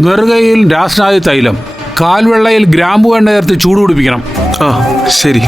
നെറുകയിൽ രാസ്നാദി തൈലം കാൽവെള്ളയിൽ ഗ്രാമ്പു എണ്ണ ചേർത്ത് ചൂട് പിടിപ്പിക്കണം. ആ ശരി.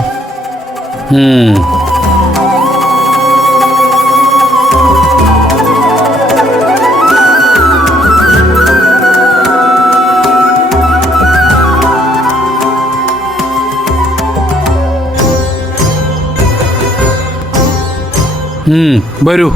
വരൂ.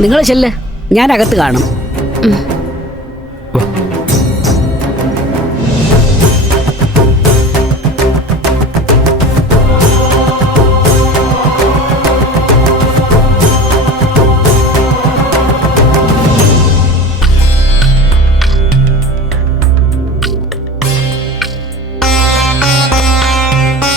നിങ്ങൾ ചെല്ല്. ഞാൻ അകത്ത് കാണും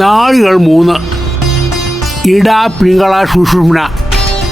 നാളുകൾ മൂന്ന്. ഇട പിങ്കള സുഷുമ്ന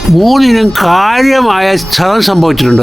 മൂന്നിനും കാര്യമായ ക്ഷതം സംഭവിച്ചിട്ടുണ്ട്.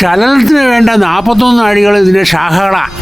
ചലനത്തിന് വേണ്ട നാൽപ്പത്തൊന്ന് നാഴികൾ ഇതിന്റെ ശാഖകളാണ്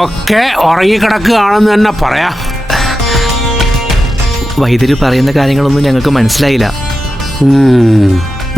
ഒക്കെ ഉറങ്ങിക്കിടക്കുകയാണെന്ന് തന്നെ പറയാം. വൈദ്യര് പറയുന്ന കാര്യങ്ങളൊന്നും ഞങ്ങൾക്ക് മനസ്സിലായില്ല.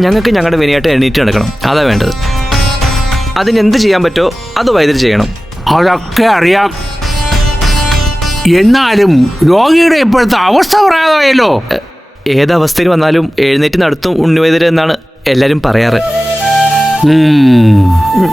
ഞങ്ങൾക്ക് ഞങ്ങളുടെ വിനയായിട്ട് എണീറ്റ് നടക്കണം. അതാ വേണ്ടത്. അതിനെന്ത് ചെയ്യാൻ പറ്റുമോ അത് വൈദ്യുതി ചെയ്യണം. അതൊക്കെ അറിയാം. എന്നാലും രോഗിയുടെ ഇപ്പോഴത്തെ അവസ്ഥ പറയാതായല്ലോ. ഏതവസ്ഥയിൽ വന്നാലും എഴുന്നേറ്റ് നടത്തും ഉണ്ണിവൈദ്യര് എന്നാണ് എല്ലാവരും പറയാറ്.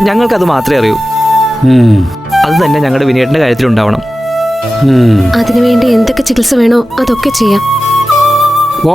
ഞങ്ങൾക്കത് മാത്രമേ അറിയൂ. അത് തന്നെ ഞങ്ങളുടെ വിനയേട്ടന്റെ കാര്യത്തിൽ ഉണ്ടാവണം. അതിനുവേണ്ടി എന്തൊക്കെ ചികിത്സ വേണോ അതൊക്കെ ചെയ്യാം.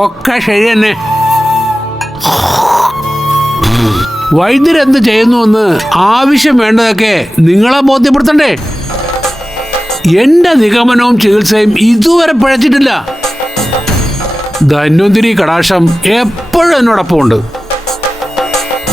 ഒക്കെ ശരി തന്നെ വൈദ്യരെന്ത് ചെയ്യുന്നുവെന്ന് ആവശ്യം വേണ്ടതൊക്കെ നിങ്ങളെ ബോധ്യപ്പെടുത്തണ്ടേ? എന്റെ നിഗമനവും ചികിത്സയും ഇതുവരെ പിഴച്ചിട്ടില്ല. ധന്വന്തിരി കടാശം എപ്പോഴും എന്നോടൊപ്പം ഉണ്ട്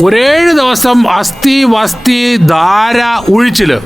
ഒരേഴ് ദിവസം അസ്ഥി വസ്തി ധാര ഉഴിച്ചിൽ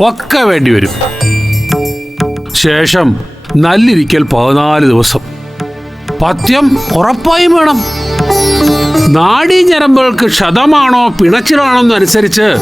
ഒക്കെ വേണ്ടി വരും. ശേഷം നല്ലിരിക്കൽ പതിനാല് ദിവസം. പത്യം ഉറപ്പായും വേണം. നാഡീഞരമ്പുകൾക്ക് ക്ഷതമാണോ പിണച്ചിലാണോ എന്നനുസരിച്ച്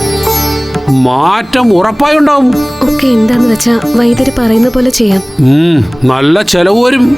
മാറ്റം ഉറപ്പായി ഉണ്ടാവും. ഒക്കെ എന്താന്ന് വെച്ചാ വൈദ്യര് പറയുന്ന പോലെ ചെയ്യാം. ഉം, നല്ല ചെലവ് വരും.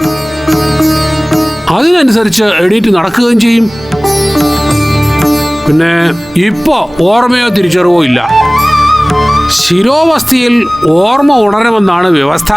അതിനനുസരിച്ച് എണീറ്റ് നടക്കുകയും ചെയ്യും. പിന്നെ ഇപ്പോ ഓർമ്മയോ തിരിച്ചറിവോ ഇല്ല. ശിരോവസ്ഥയിൽ ഓർമ്മ ഉണരുമെന്നാണ് വ്യവസ്ഥ.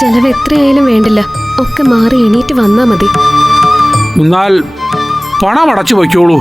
ചെലവ് എത്രയായാലും വേണ്ടില്ല. ഒക്കെ മാറി എണീറ്റ് വന്നാ മതി. എന്നാൽ പണം അടച്ചു വയ്ക്കോളൂ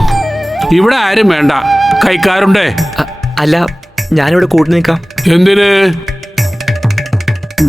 ഇവിടെ ആരും വേണ്ട. കൈക്കാരുണ്ടേ? അല്ല ഞാനിവിടെ കൂട്ടി നിൽക്കാം. എന്തിന്?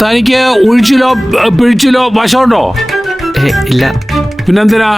തനിക്ക് ഉഴിച്ചിലോ പിഴിച്ചിലോ വശമുണ്ടോ? ഇല്ല. പിന്നെന്തിനാ?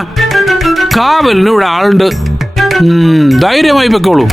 കാവലിന് ഇവിടെ ആളുണ്ട്. ധൈര്യമായി വെക്കോളൂ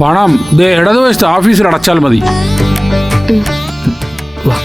പണം ദേ ഇടതുവശത്ത് ഓഫീസിൽ അടച്ചാൽ മതി. വാ.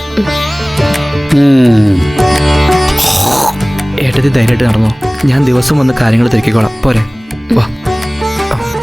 ഏട്ടത്തി ധൈര്യമായിട്ട് നടന്നോ? ഞാൻ ദിവസം വന്ന് കാര്യങ്ങൾ തിരക്കിക്കോളാം. പോരെ. വാ.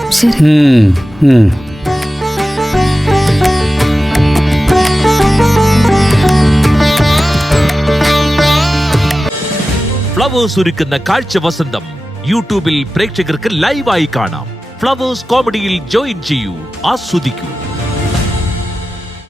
ശരി. ഫ്ലവേഴ്സ് ഒരുക്കുന്ന കാഴ്ച വസന്തം. യൂട്യൂബിൽ പ്രേക്ഷകർക്ക് ലൈവായി കാണാം. ഫ്ലവേഴ്സ് കോമഡിയിൽ ജോയിൻ ചെയ്യൂ. ആസ്വദിക്കൂ.